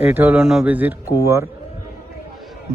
এইটা হলো নবীজির কুয়ার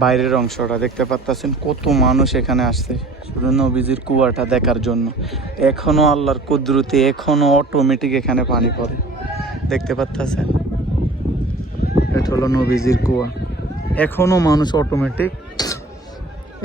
বাইরের অংশটা। দেখতে পাচ্ছেন কত মানুষ এখানে আসছে শুধু নবীজির কুয়াটা দেখার জন্য। এখনও আল্লাহর কুদরতি, এখনও অটোমেটিক এখানে পানি পড়ে। দেখতে পাচ্ছেন এটা হলো নবীজির কুয়া। এখনও মানুষ অটোমেটিক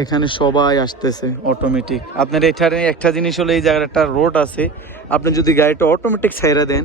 এখানে সবাই আসতেছে অটোমেটিক আপনার এখানে একটা জিনিস হলো এই জায়গায় একটা রোড আছে। আপনি যদি গাড়িটা অটোমেটিক ছেড়ে দেন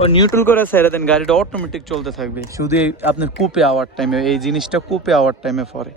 ও নিউট্রাল করে ছেড়ে দেন, গাড়িটা অটোমেটিক চলতে থাকবে। শুধু এই আপনার কূপে আওয়ার টাইমে এই জিনিসটা কূপে আওয়ার টাইমে পড়ে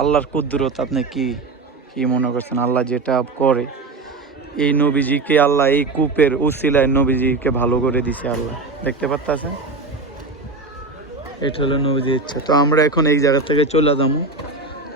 আল্লাহর কুদরত আপনি কি কি মনে করছেন? আল্লাহ যেটা করে, এই নবীজিকে আল্লাহ এই কূপের উসিলায় নবীজিকে ভালো করে দিছে আল্লাহ। দেখতে পাচ্ছেন এটা হলো নবীজির ইচ্ছা। তো আমরা এখন এই জায়গা থেকে চলে যাব।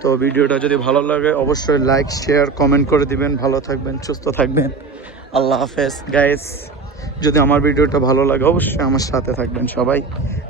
তো ভিডিওটা যদি ভালো লাগে, অবশ্যই লাইক শেয়ার কমেন্ট করে দিবেন। ভালো থাকবেন, সুস্থ থাকবেন। আল্লাহ হাফেজ। গাইস যদি আমার ভিডিওটা ভালো লাগে, অবশ্যই আমার সাথে থাকবেন সবাই।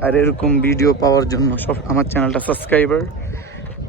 আর এরকম ভিডিও পাওয়ার জন্য সব, আমার চ্যানেলটা সাবস্ক্রাইবার,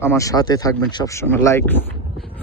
আমার সাথে থাকবেন সবসময়। লাইক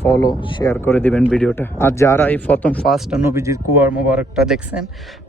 ফলো শেয়ার করে দিবেন ভিডিওটা। আর যারা এই প্রথম ফার্স্ট নবীজির কুয়ার মোবারকটা দেখছেন,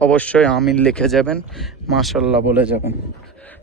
অবশ্যই আমিন লিখে যাবেন মাশাল্লাহ বলে যাবেন।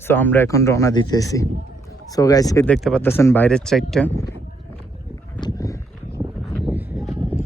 সো আমরা এখন রওনা দিতেছি। সো এই দেখতে পাচ্ছেন বাইরের সাইডটা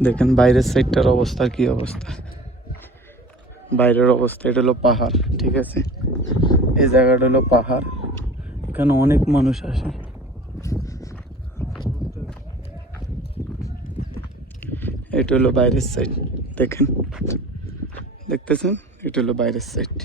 দেখেন বাইরের সাইডটার অবস্থা, কি অবস্থা? বাইরের অবস্থা, এটা হলো পাহাড়, ঠিক আছে? এই জায়গাটা হলো পাহাড়, এখানে অনেক মানুষ আসে। এটা হলো বাইরের সাইড দেখেন? দেখতেছেন? এটা হলো বাইরের সাইড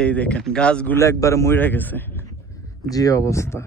এই দেখেন, গাছগুলো একবার মরে গেছে। জি, অবস্থা।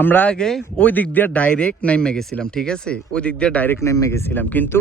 আমরা আগে ওই দিক দিয়ে ডাইরেক্ট নেমে গেছিলাম, ঠিক আছে? ওই দিক দিয়ে ডাইরেক্ট নেমে গেছিলাম, কিন্তু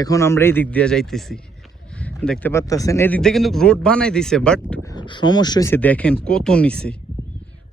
এখন আমরা এই দিক দিয়ে যাইতেছি। দেখতে পাচ্ছেন এই দিক দিয়ে কিন্তু রোড বানাই দিছে বাট সমস্যা হয়েছে দেখেন কত নিচে,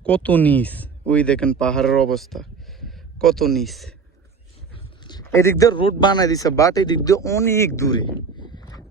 কত নিচ। ওই দেখেন পাহাড়ের অবস্থা, কত নিচ। এদিক দিয়ে রোড বানাই দিছে বাট এই দিক দিয়ে অনেক দূরে।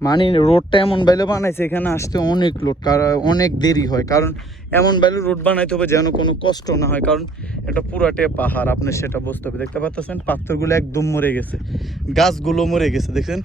মানে রোডটা এমন বাইলে বানাইছে, এখানে আসতে অনেক কারণ অনেক দেরি হয়। কারণ এমন বাইলে রোড বানাইতে হবে যেন কোনো কষ্ট না হয়। কারণ এটা পুরাটে পাহাড়, আপনি সেটা বুঝতে হবে। দেখতে পাচ্ছেন পাথরগুলো একদম মরে গেছে, গাছগুলো মরে গেছে দেখছেন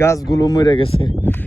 গাছগুলো মরে গেছে।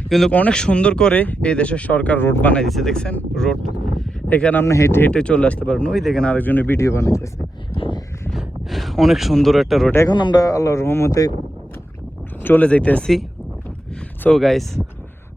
কিন্তু অনেক সুন্দর করে এই দেশের সরকার রোড বানাই দিছে, দেখছেন? রোড। এখানে আপনি হেঁটে হেঁটে চলে আসতে পারবেন ওই দেখেন আরেকজনের ভিডিও বানাইতেছে। অনেক সুন্দর একটা রোড। এখন আমরা আল্লাহর রহমতে চলে যাইতেছি। সো গাইস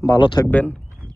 ভালো থাকবেন।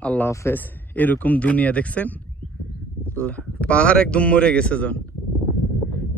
আল্লাহ হাফেজ। এরকম দুনিয়া, দেখছেন? পাহাড় একদম মরে গেছে, জন।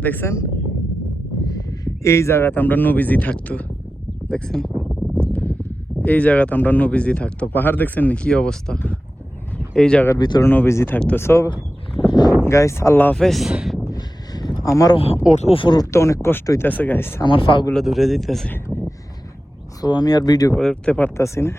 দেখছেন? এই জায়গাতে আমরা নবীজি থাকতো। দেখছেন? এই জায়গাতে আমরা নবীজি থাকতো। পাহাড় দেখছেন নি? কি অবস্থা? এই জায়গার ভিতরে নবীজি থাকতো। সব গাইস আল্লাহ হাফেজ। আমারও ওর- উপর উঠতে অনেক কষ্ট হইতেছে গাইস আমার পাগুলো ধরে যেতেছে সো আমি আর ভিডিও করতে পারতাছি না।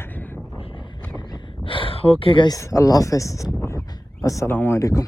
ওকে গাইস আল্লাহ হাফেজ। আসসালামু আলাইকুম।